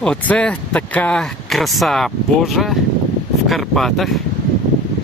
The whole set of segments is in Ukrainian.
Оце така краса Божа в Карпатах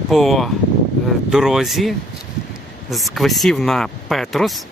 по е, дорозі з Квасів на Петрос.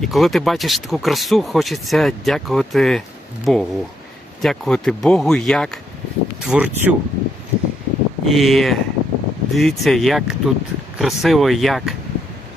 І коли ти бачиш таку красу, хочеться дякувати Богу. Дякувати Богу як Творцю. І дивіться, як тут красиво, як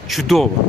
чудово.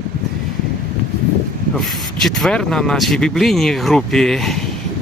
В четвер на нашій біблійній групі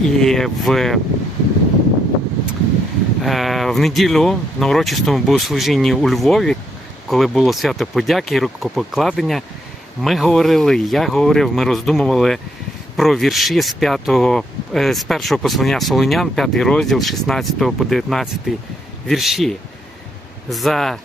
і в, в неділю на урочистому богослужінні у Львові, коли було свято подяки і рукопокладення, ми говорили, я говорив, ми роздумували про вірші з, п'ятого, е, з першого послання Солонян, п'ятий розділ, 16 по 19 вірші. За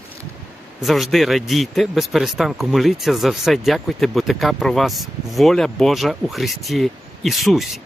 Завжди радійте, без перестанку моліться, за все дякуйте, бо така про вас воля Божа у Христі Ісусі.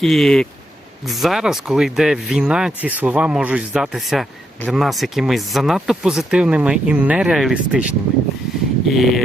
І зараз, коли йде війна, ці слова можуть здатися для нас якимись занадто позитивними і нереалістичними. І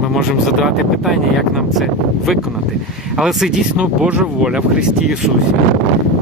ми можемо задавати питання, як нам це виконати. Але це дійсно Божа воля в Христі Ісусі.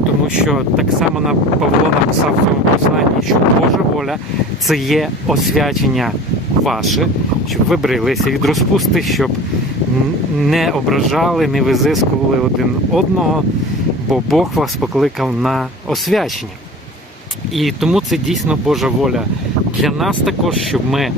Тому що так само на Павло написав в цьому посланні, що Божа воля це є освячення ваше, щоб ви брилися від розпусти, щоб не ображали, не визискували один одного, бо Бог вас покликав на освячення. І тому це дійсно Божа воля для нас також, щоб ми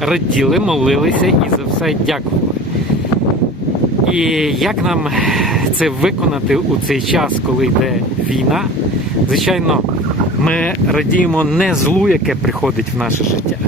раділи, молилися і за все дякували. І як нам це виконати у цей час, коли йде війна? Звичайно, ми радіємо не злу, яке приходить в наше життя.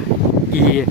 І, е,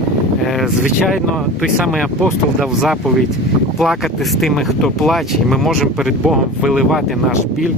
звичайно, той самий апостол дав заповідь плакати з тими, хто плаче. І ми можемо перед Богом виливати наш біль,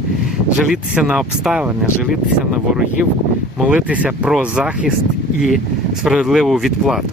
жалітися на обставини, жалітися на ворогів, молитися про захист і справедливу відплату.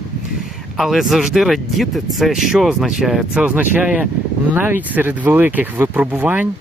Але завжди радіти це що означає? Це означає навіть серед великих випробувань,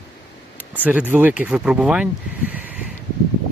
серед великих випробувань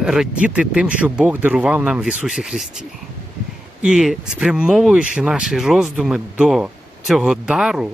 радіти тим, що Бог дарував нам в Ісусі Христі. І спрямовуючи наші роздуми до цього дару,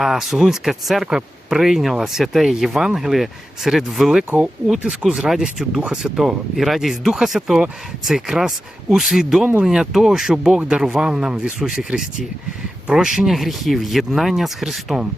а Солунська церква прийняла святе Євангеліє серед великого утиску з радістю Духа Святого. І радість Духа Святого це якраз усвідомлення того, що Бог дарував нам в Ісусі Христі, прощення гріхів, єднання з Христом.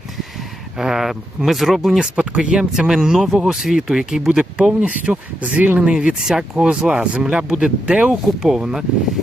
Е, Ми зроблені спадкоємцями нового світу, який буде повністю звільнений від всякого зла. Земля буде деокупована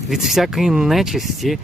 від всякої нечисті,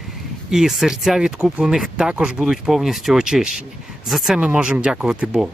і серця відкуплених також будуть повністю очищені. За це ми можемо дякувати Богу.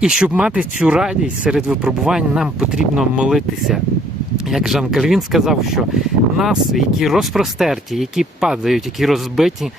І щоб мати цю радість серед випробувань, нам потрібно молитися. Як Жан Кальвін сказав, що нас, які розпростерті, які падають, які розбиті,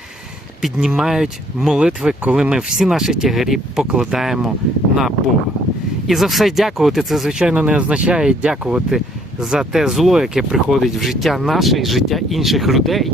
піднімають молитви, коли ми всі наші тягарі покладаємо на Бога. І за все дякувати, це, звичайно, не означає дякувати за те зло, яке приходить в життя наше і життя інших людей,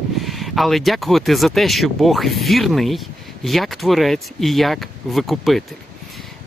але дякувати за те, що Бог вірний як творець і як викупитель.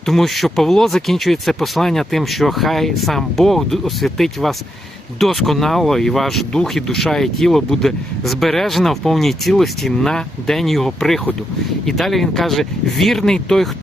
Тому що Павло закінчує це послання тим, що хай сам Бог освятить вас досконало, і ваш дух, і душа, і тіло буде збережено в повній цілості на день його приходу. І далі він каже: вірний той, хто.